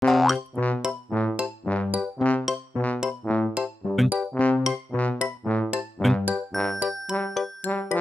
Een.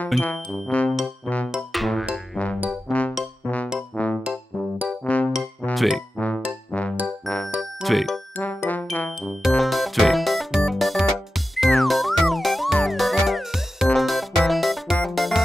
Een. Twee. Twee. Twee.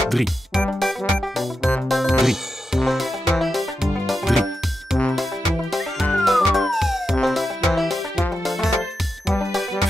Drie. Drie.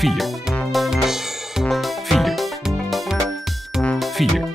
Vier. Vier. Vier.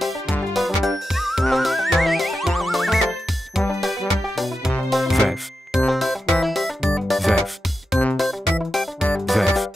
Vijf. Vijf. Vijf.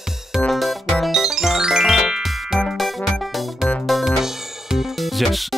Zes.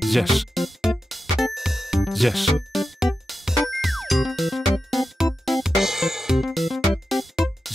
Zes. Zes.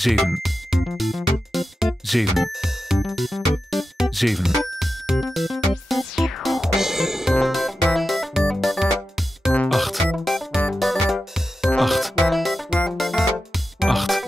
Zeven. Zeven. Zeven. Acht. Acht. Acht.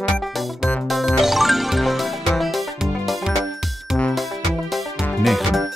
Negen.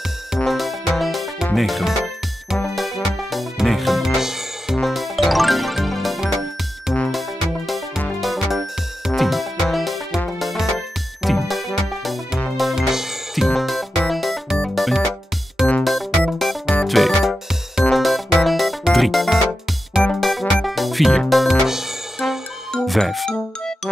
Negen. 4, 5,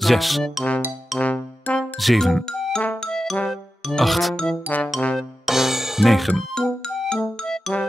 6, 7, 8, 9,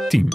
10.